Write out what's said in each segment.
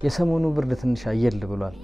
የሰሞኑ ብርድ ትንሽ አየል ብሏል።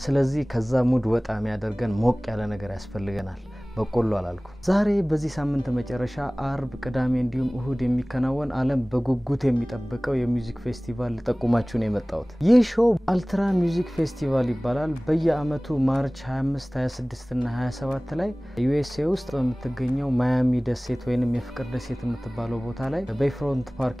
ስለዚህ ከዛ mood ወጣ የሚያደርገን ሞቅ ያለ ነገር ያስፈልገናል። በቆሎ አላልኩ። ዛሬ በዚህ ሳምንት መጨረሻ አርብ፣ ቅዳሜ እንዲሁም እሁድ የሚከናወን ዓለም በጉጉት የሚጠብቀው የ music festival ልጠቁማችሁ ነው የመጣሁት። ይህ show Ultra Music Festival ይባላል። በየአመቱ March 25፣ 26 እና 27 ላይ USA ውስጥ በምትገኘው ማያሚ ደሴት ወይንም የፍቅር ደሴት የምትባለው ቦታ ላይ Bayfront Park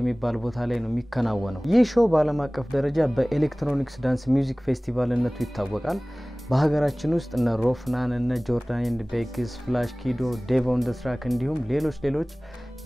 የሚባል ቦታ ላይ ነው የሚከናወነው። ይህ show በዓለም አቀፍ ደረጃ በ electronics dance music festival ነቱ ይታወቃል። በሀገራችን ውስጥ እነ ሮፍናን እነ ጆርዳን ቤግስ፣ ፍላሽ ኪዶ፣ ዴቭ ኦን ደ ትራክ እንዲሁም ሌሎች ሌሎች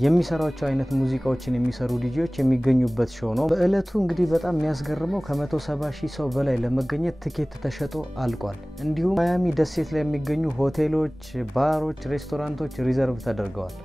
የሚሰሯቸው አይነት ሙዚቃዎችን የሚሰሩ ዲጂዎች የሚገኙበት show ነው። በእለቱ እንግዲህ በጣም የሚያስገርመው ከ170 ሺህ ሰው በላይ ለመገኘት ትኬት ተሸጦ አልቋል። እንዲሁም ማያሚ ደሴት ላይ የሚገኙ ሆቴሎች፣ ባሮች፣ ሬስቶራንቶች reserve ተደርገዋል።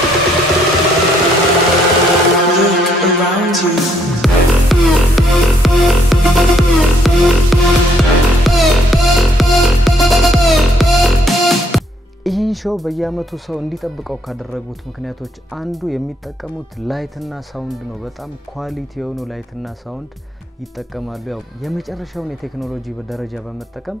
ይህን show በየአመቱ ሰው እንዲጠብቀው ካደረጉት ምክንያቶች አንዱ የሚጠቀሙት light ና sound ነው። በጣም quality የሆኑ light ና sound ይጠቀማሉ። ያው የመጨረሻውን የቴክኖሎጂ ደረጃ በመጠቀም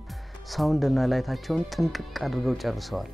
sound ና light ኣቸውን ጥንቅቅ አድርገው ጨርሰዋል።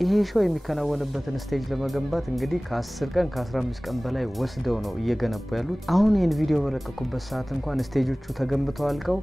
ይሄ show የሚከናወንበትን stage ለመገንባት እንግዲህ ከ10 ቀን ከ15 ቀን በላይ ወስደው ነው እየገነቡ ያሉት። አሁን ይህን ቪዲዮ በለቀኩበት ሰዓት እንኳን stage ኦቹ ተገንብተው አልቀው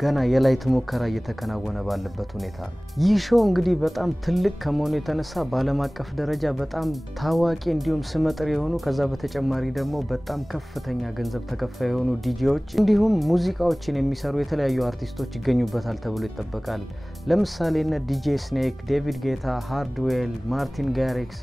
ገና የ light ሙከራ እየተከናወነ ባለበት ሁኔታ ነው። ይህ show እንግዲህ በጣም ትልቅ ከመሆኑ የተነሳ በዓለም አቀፍ ደረጃ በጣም ታዋቂ እንዲሁም ስመጥር የሆኑ ከዛ በተጨማሪ ደግሞ በጣም ከፍተኛ ገንዘብ ተከፋይ የሆኑ ዲጄዎች እንዲሁም ሙዚቃዎችን የሚሰሩ የተለያዩ አርቲስቶች ይገኙበታል ተብሎ ይጠበቃል። ለምሳሌ እነ DJ Snake፣ ዴቪድ ጌታ፣ ሃርድዌል፣ ማርቲን ጋሪክስ፣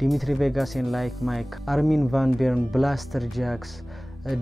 ዲሚትሪ ቬጋስ and ላይክ ማይክ፣ አርሚን ቫን ቡረን፣ ብላስተር ጃክስ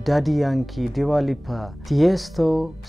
ዳዲ ያንኪ፣ ዲዋሊፓ፣ ቲየስቶ፣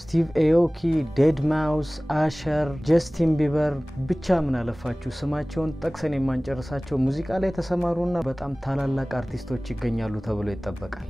ስቲቭ ኤዮኪ፣ ዴድ ማውስ፣ አሸር፣ ጀስቲን ቢበር ብቻ ምን አለፋችሁ ስማቸውን ጠቅሰን የማንጨርሳቸው ሙዚቃ ላይ የተሰማሩና በጣም ታላላቅ አርቲስቶች ይገኛሉ ተብሎ ይጠበቃል።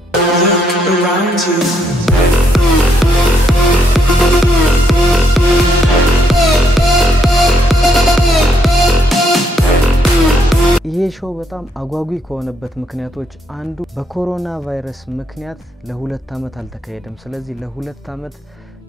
ይህ show ው በጣም አጓጊ ከሆነበት ምክንያቶች አንዱ በኮሮና ቫይረስ ምክንያት ለሁለት ዓመት አልተካሄደም። ስለዚህ ለሁለት ዓመት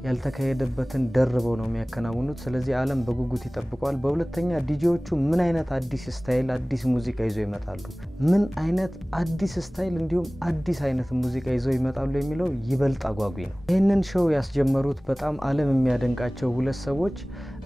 ያልተካሄደበትን ደርበው ነው የሚያከናውኑት። ስለዚህ ዓለም በጉጉት ይጠብቀዋል። በሁለተኛ ዲጄዎቹ ምን አይነት አዲስ style፣ አዲስ ሙዚቃ ይዘው ይመጣሉ፣ ምን አይነት አዲስ style እንዲሁም አዲስ አይነት ሙዚቃ ይዘው ይመጣሉ የሚለው ይበልጥ አጓጊ ነው። ይህንን show ያስጀመሩት በጣም ዓለም የሚያደንቃቸው ሁለት ሰዎች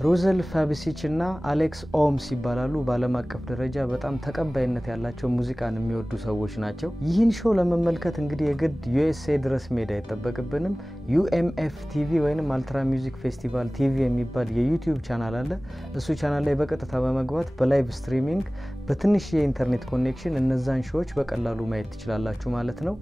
ረስል ፋይቢሽ እና አሌክስ ኦምስ ይባላሉ። በዓለም አቀፍ ደረጃ በጣም ተቀባይነት ያላቸው ሙዚቃን የሚወዱ ሰዎች ናቸው። ይህን show ለመመልከት እንግዲህ የግድ USA ድረስ መሄድ አይጠበቅብንም። UMF TV ወይም Ultra Music Festival TV የሚባል የ YouTube channel አለ። እሱ ቻናል ላይ በቀጥታ በመግባት በ live streaming በትንሽ የኢንተርኔት connection እነዛን show ዎች በቀላሉ ማየት ትችላላችሁ ማለት ነው።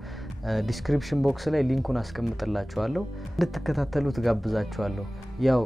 description box ላይ link ኡን አስቀምጥላችኋለሁ እንድትከታተሉት ጋብዛችኋለሁ። ያው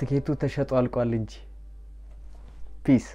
ትኬቱ ተሸጦ አልቋል እንጂ ፒስ